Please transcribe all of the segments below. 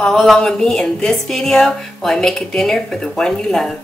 Follow along with me in this video while I make a dinner for the one you love.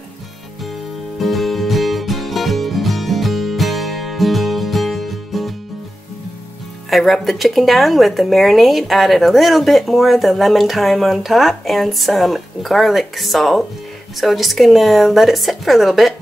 I rubbed the chicken down with the marinade, added a little bit more of the lemon thyme on top and some garlic salt. So just gonna let it sit for a little bit.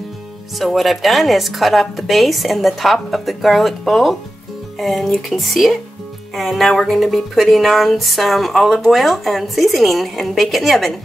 So what I've done is cut off the base and the top of the garlic bowl and you can see it. And now we're going to be putting on some olive oil and seasoning and bake it in the oven.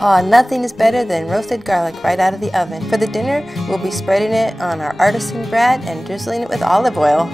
Aw, nothing is better than roasted garlic right out of the oven. For the dinner, we'll be spreading it on our artisan bread and drizzling it with olive oil.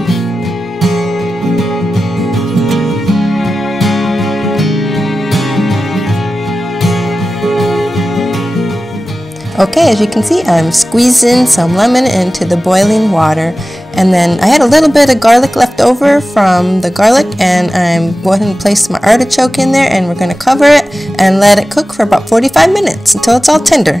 Okay, as you can see, I'm squeezing some lemon into the boiling water. And then I had a little bit of garlic left over from the garlic and I'm going to place my artichoke in there and we're going to cover it and let it cook for about 45 minutes until it's all tender.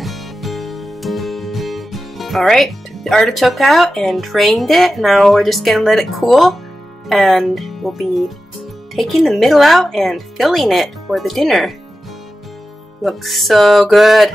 Alright, took the artichoke out and drained it. Now we're just going to let it cool and we'll be taking the middle out and filling it for the dinner. Looks so good.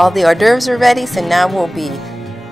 All the hors d'oeuvres are ready, so now we'll be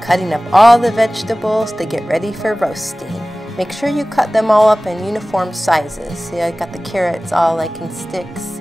cutting up all the vegetables to get ready for roasting. Make sure you cut them all up in uniform sizes. See, I got the carrots all like in sticks.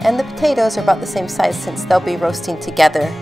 And the potatoes are about the same size since they'll be roasting together.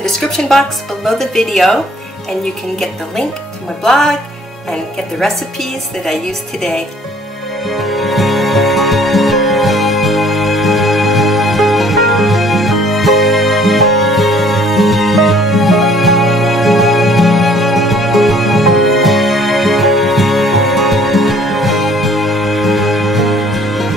The description box below the video and you can get the link to my blog and get the recipes that I used today.